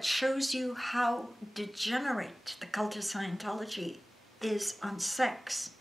that shows you how degenerate the cult of Scientology is on sex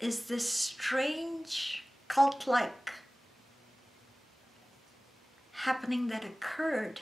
is this strange cult like happening that occurred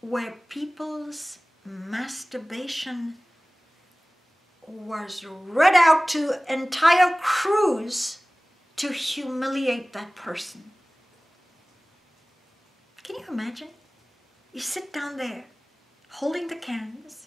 where people's masturbation was read out to entire crews to humiliate that person. Can you imagine? You sit down there holding the cans,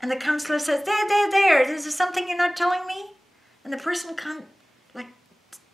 and the counselor says, There, there, there, is there something you're not telling me? And the person can't, like,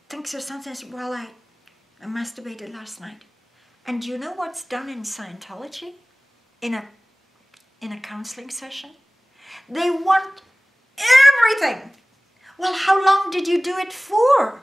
thinks of something, says, Well, I, I masturbated last night. And do you know what's done in Scientology? In a in a counseling session? They want everything. Well, how long did you do it for?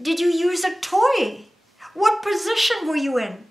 Did you use a toy? What position were you in?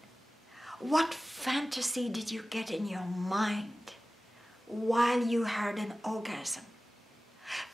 What fantasy did you get in your mind while you had an orgasm?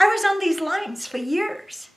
I was on these lines for years.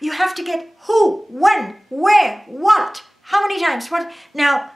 You have to get who, when, where, what, how many times, what. Now,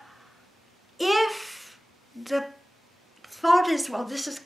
if the thought is, well, this is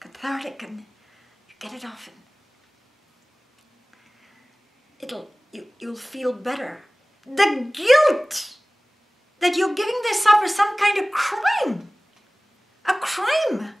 cathartic and you get it off and it'll, you, you'll feel better. The guilt that you're giving this up is some kind of crime. A crime.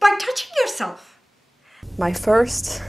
By touching yourself. My first,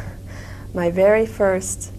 my very first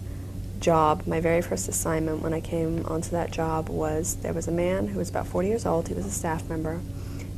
job, my very first assignment when I came onto that job was there was a man who was about 40 years old. He was a staff member.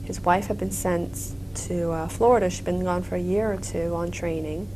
His wife had been sent to uh, Florida. She'd been gone for a year or two on training,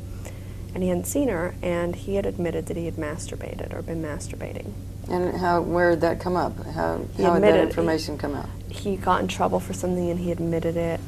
and he hadn't seen her. And he had admitted that he had masturbated or been masturbating. And how? Where did that come up? How? He how admitted, did that information he, come out? He got in trouble for something, and he admitted it,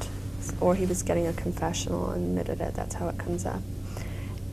or he was getting a confessional and admitted it. That's how it comes up.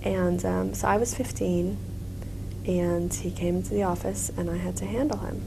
And um, so I was 15 and he came into the office and I had to handle him.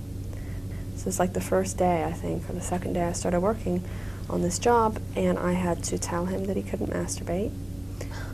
So it's like the first day, I think, or the second day I started working on this job, and I had to tell him that he couldn't masturbate.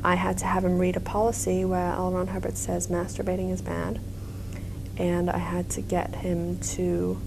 I had to have him read a policy where L. Ron Hubbard says masturbating is bad, and I had to get him to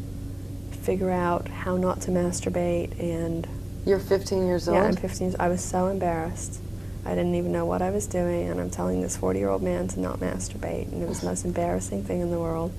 figure out how not to masturbate and. You're 15 years old? Yeah, I'm 15. I was so embarrassed. I didn't even know what I was doing, and I'm telling this 40 year old man to not masturbate, and it was the most embarrassing thing in the world.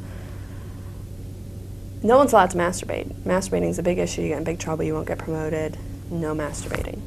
No one's allowed to masturbate. Masturbating is a big issue. You get in big trouble. You won't get promoted. No masturbating.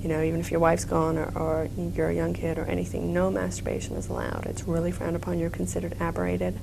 You know, even if your wife's gone or, or you're a young kid or anything, no masturbation is allowed. It's really frowned upon. You're considered aberrated.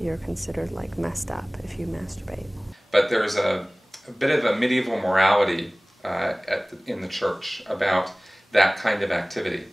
You're considered like messed up if you masturbate. But there's a, a bit of a medieval morality uh, the, in the church about that kind of activity.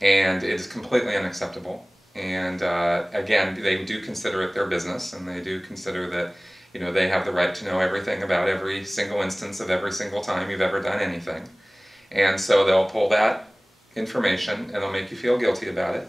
And it is completely unacceptable. And uh, again, they do consider it their business, and they do consider that you know they have the right to know everything about every single instance of every single time you've ever done anything. And so they'll pull that information and they'll make you feel guilty about it.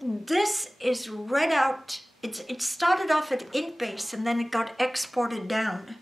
This is read out. It's, it started off at IntBase and then it got exported down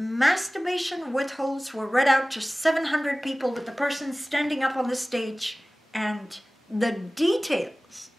masturbation withholds were read out to 700 people with the person standing up on the stage and the details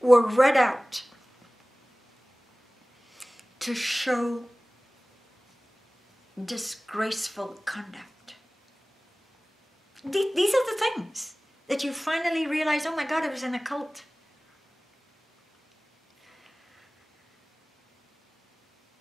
were read out to show disgraceful conduct. These are the things that you finally realize, oh my God, I was in a cult.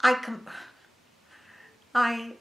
I com- I,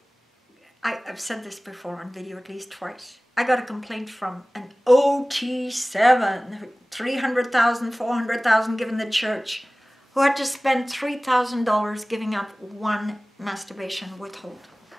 I've said this before on video at least twice. I got a complaint from an OT7, 300,000, 400,000 given the church, who had to spend $3,000 giving up one masturbation withhold.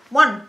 One.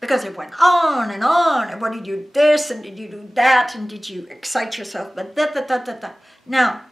Because it went on and on, and what did you do this, and did you do that, and did you excite yourself, but that, that, that, that, that. Now,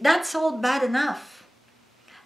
that's all bad enough.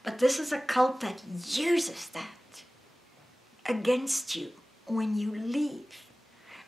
But this is a cult that uses that against you when you leave.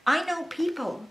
I know people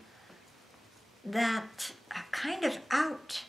that are kind of out,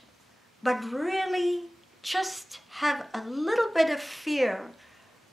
but really just have a little bit of fear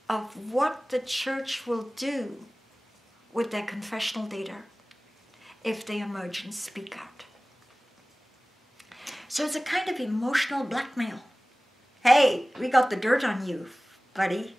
of what the church will do with their confessional data if they emerge and speak out. So it's a kind of emotional blackmail. Hey, we got the dirt on you, buddy.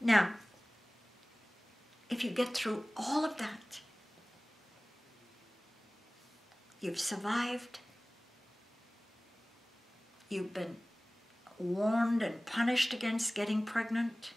Now, if you get through all of that, you've survived, you've been warned and punished against getting pregnant,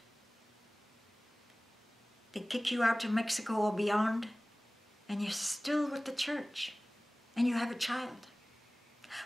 they kick you out to Mexico or beyond, and you're still with the church, and you have a child.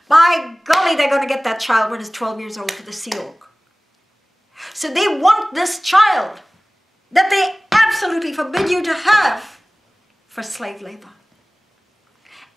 By golly, they're going to get that child when it's 12 years old for the Sea. So they want this child that they absolutely forbid you to have for slave labor.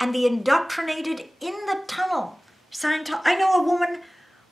And the indoctrinated in the tunnel, Scientology. I know a woman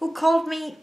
who called me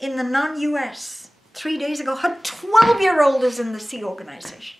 in the non US three days ago. Her 12 year old is in the Sea Organization.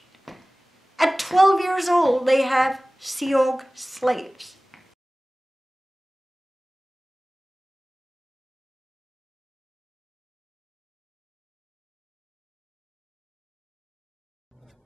At 12 years old, they have Sea Org slaves.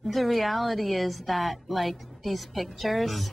The reality is that, like, these pictures,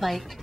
like,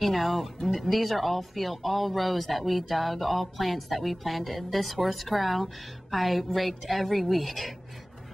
you know, these are all field, all rows that we dug, all plants that we planted. This horse corral, I raked every week.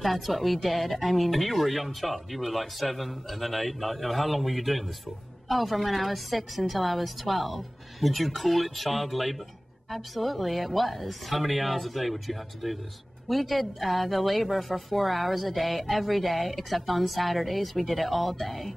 That's what we did. I mean, And you were a young child. You were like seven and then eight, nine. How long were you doing this for? oh, from when I was six until I was 12. Would you call it child labor? Absolutely, it was. How many hours Yes. a day would you have to do this? We did uh, the labor for four hours a day, every day, except on Saturdays. We did it all day.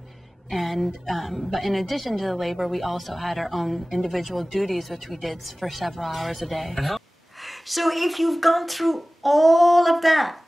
And um, but in addition to the labor, we also had our own individual duties, which we did for several hours a day. So if you've gone through all of that,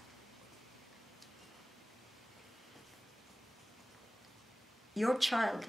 your child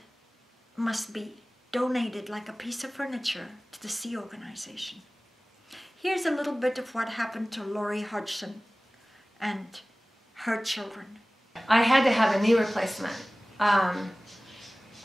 must be donated like a piece of furniture to the Sea Organization. Here's a little bit of what happened to Laurie Hodgson and her children. I had to have a knee replacement. Um,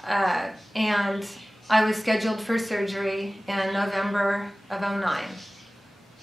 uh, and I was scheduled for surgery in November of 09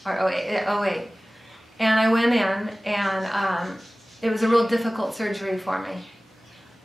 or 08. uh, 08. And I went in, and um, it was a real difficult surgery for me.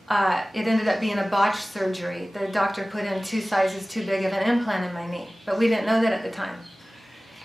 Uh, it ended up being a botched surgery. The doctor put in two sizes too big of an implant in my knee, but we didn't know that at the time.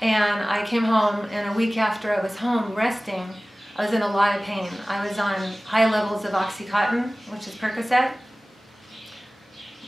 And I came home, and a week after I was home resting, I was in a lot of pain. I was on high levels of Oxycontin, which is Percocet.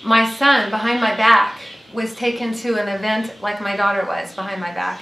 My son, behind my back, was taken to an event like my daughter was behind my back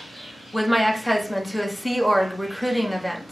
with my ex husband to a Sea Org recruiting event.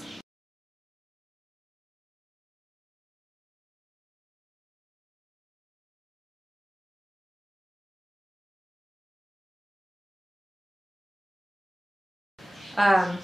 um,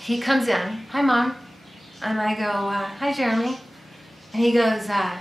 he comes in, hi mom, and I go, uh, hi Jeremy, and he goes, uh,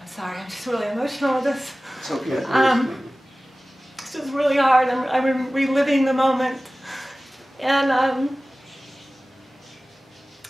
I'm sorry, I'm just really emotional with this. It's okay. Um, it's just really hard. I'm, I'm reliving the moment, and um,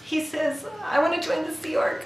he says, I want to join the Sea Org,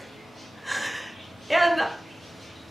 and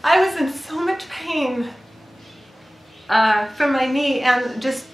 I was in so much pain uh, from my knee, and just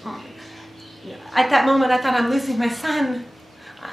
at that moment, I thought I'm losing my son.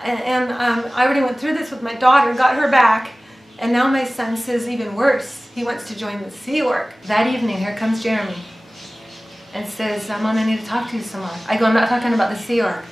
And, um, I already went through this with my daughter, got her back, and now my son says even worse. He wants to join the Sea Org. That evening, here comes Jeremy and says, uh, Mom, I need to talk to you some more. I go, I'm not talking about the Sea Org.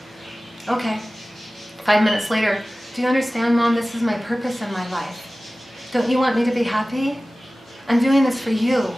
Okay. Five minutes later, do you understand, Mom? This is my purpose in my life. Don't you want me to be happy? I'm doing this for you.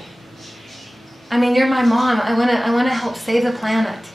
I mean, you're my mom. I want to I want to help save the planet.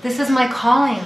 This is my calling.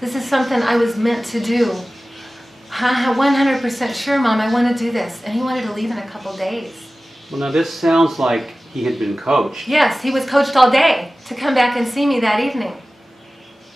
This is something I was meant to do. I'm 100% sure, Mom, I want to do this. And he wanted to leave in a couple days. Well, now this sounds like he had been coached. Yes, he was coached all day to come back and see me that evening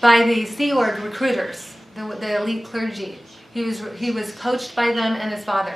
by the Sea Org recruiters, the, the elite clergy. He was, he was coached by them and his father.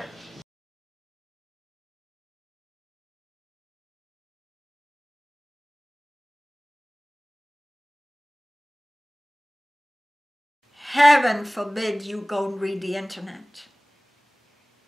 Heaven forbid you go and read the internet.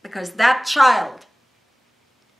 Because that child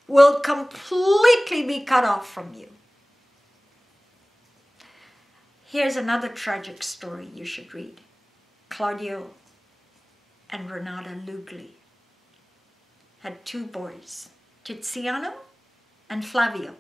will completely be cut off from you. Here's another tragic story you should read Claudio and Renata Lugli had two boys, Tiziano and Flavio.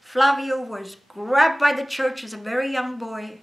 Flavio was grabbed by the church as a very young boy,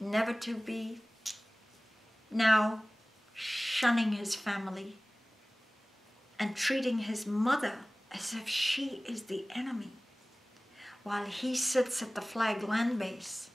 never to be, now shunning his family and treating his mother as if she is the enemy, while he sits at the flag land base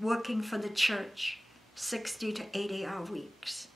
working for the church 60 to 80 hour weeks.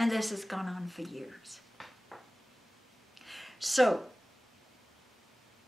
And this has gone on for years. So,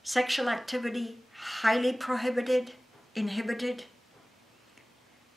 sexual activity highly prohibited, inhibited.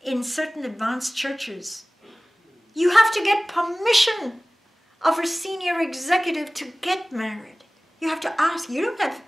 In certain advanced churches, you have to get permission of a senior executive to get married. You have to ask. You don't have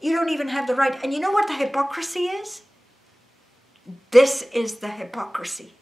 you don't even have the right. And you know what the hypocrisy is? This is the hypocrisy.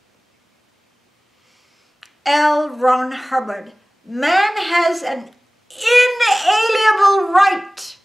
L. Ron Hubbard. Man has an inalienable right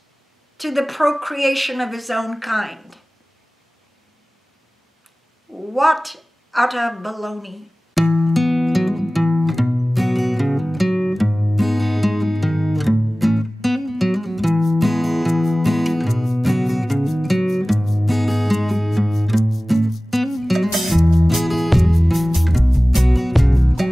to the procreation of his own kind. What utter baloney.